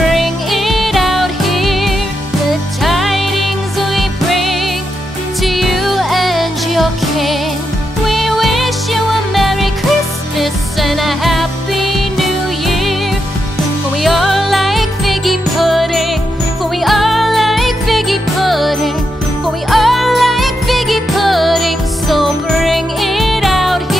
ring.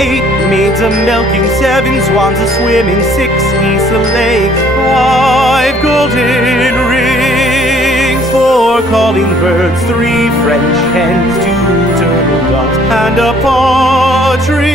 eight maids a milking, seven swans a swimming, six geese a laying, five golden rings, four calling birds, three French hens, two turtle doves, and a partridge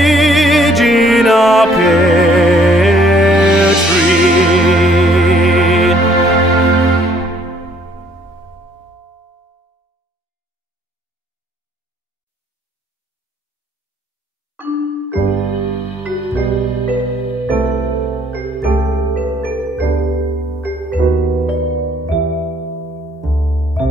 in a pear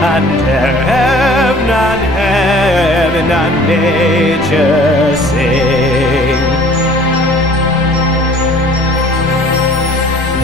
and heaven and heaven and nature sing.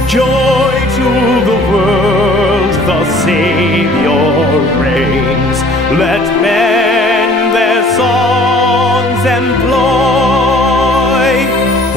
Joy to the world, the Savior reigns. Let men their songs employ.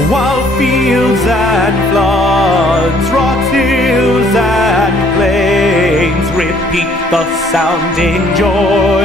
While fields and floods, rocks, hills and plains. Repeat the sounding joy,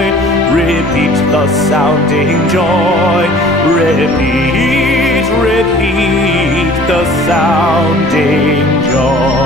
repeat the sounding joy, repeat, repeat the sounding joy.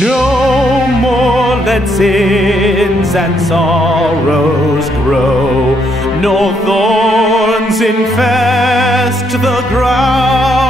No more let sins and sorrows grow, nor thorns infest the ground.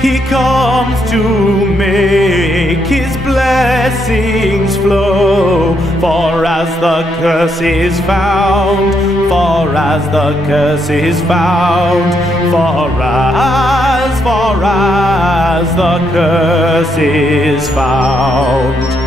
He comes to make his blessings flow, for as the curse is found, for as the curse is found, for as, for as the curse is found.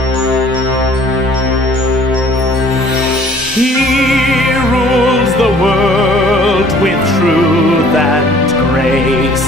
And grace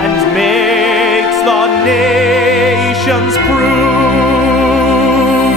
and makes the nations prove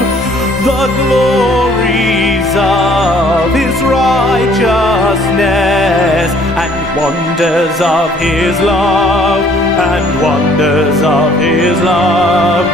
the glories of his righteousness and wonders of his love and wonders of his love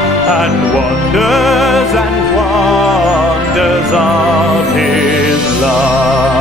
and wonders and wonders of his love.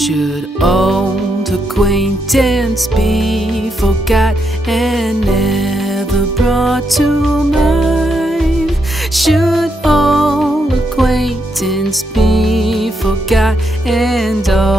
Should old acquaintance be forgot and never brought to mind? Should old acquaintance be forgot and all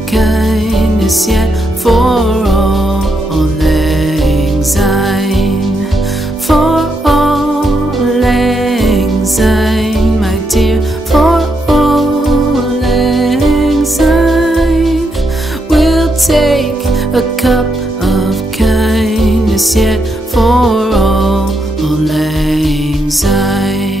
yet for all, all anxiety.